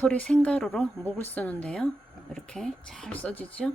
도토리 생가루로 목을 쓰는데요. 이렇게 잘 써지죠?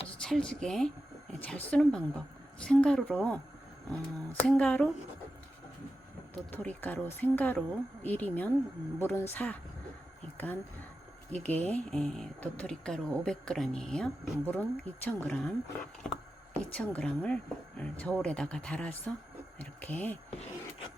아주 찰지게 네, 잘 쓰는 방법. 생가루로 어, 생가루 도토리 가루 생가루 1이면 물은 4. 그러니까 이게 예, 도토리 가루 500g이에요. 물은 2000g. 2000g을 저울에다가 달아서 이렇게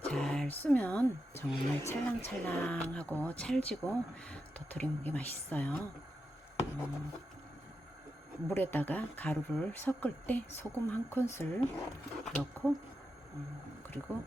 잘 쓰면 정말 찰랑찰랑하고 찰지고 도토리묵이 맛있어요. 어, 물에다가 가루를 섞을 때 소금 한 큰술 넣고 어, 그리고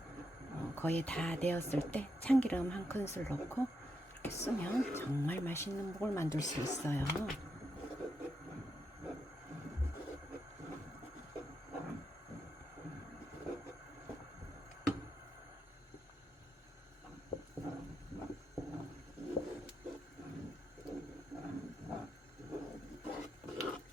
어, 거의 다 되었을 때 참기름 한 큰술 넣고 이렇게 쓰면 정말 맛있는 묵을 만들 수 있어요.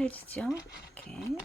찰지죠? 이렇게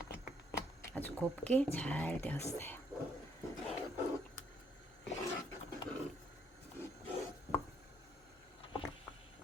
아주 곱게 잘 되었어요.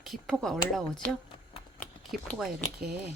기포가 올라오죠? 기포가 이렇게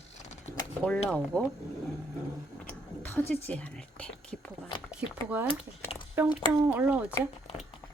올라오고 음, 터지지 않을 때 기포가 기포가 뿅뿅 올라오죠?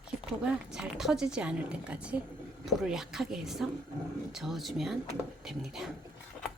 기포가 잘 터지지 않을 때까지 불을 약하게 해서 저어주면 됩니다.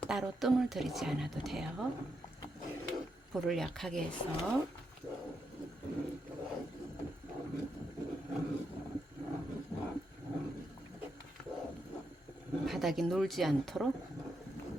따로 뜸을 들이지 않아도 돼요. 불을 약하게 해서 바닥이 놀지 않도록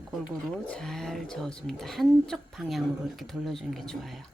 골고루 잘 저어줍니다. 한쪽 방향으로 이렇게 돌려주는 게 좋아요.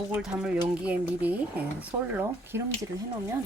목을 담을 용기에 미리 예, 솔로 기름칠을 해놓으면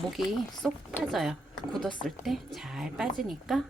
목이 쏙 빠져요. 굳었을 때 잘 빠지니까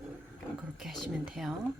그렇게 하시면 돼요.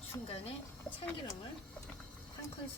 중간에 참기름을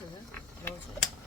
한 큰술 넣어줘요.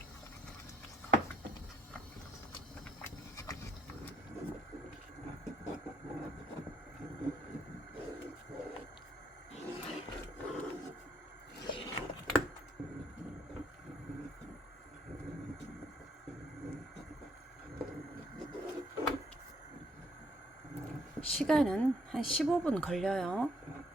시간은 한 15분 걸려요.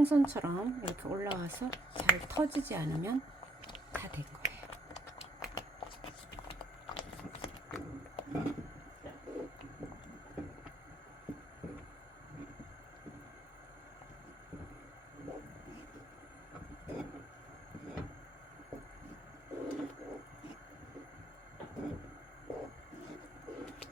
풍선처럼 이렇게 올라와서 잘 터지지 않으면 다 된 거예요.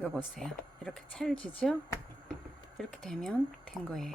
이거 보세요. 이렇게 찰지죠? 이렇게 되면 된 거예요.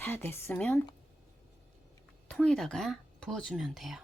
다 됐으면 통에다가 부어주면 돼요.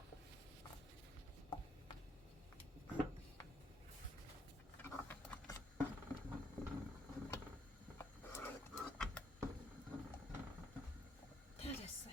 다 됐어요.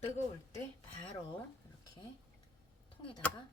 뜨거울 때 바로 이렇게 통에다가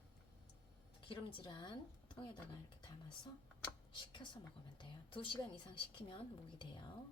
기름질한 통에다가 이렇게 담아서 식혀서 먹으면 돼요. 2시간 이상 식히면 목이 돼요.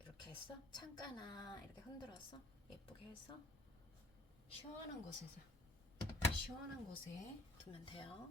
이렇게 해서 창가나 이렇게 흔들어서 예쁘게 해서 시원한 곳에서 시원한 곳에 두면 돼요.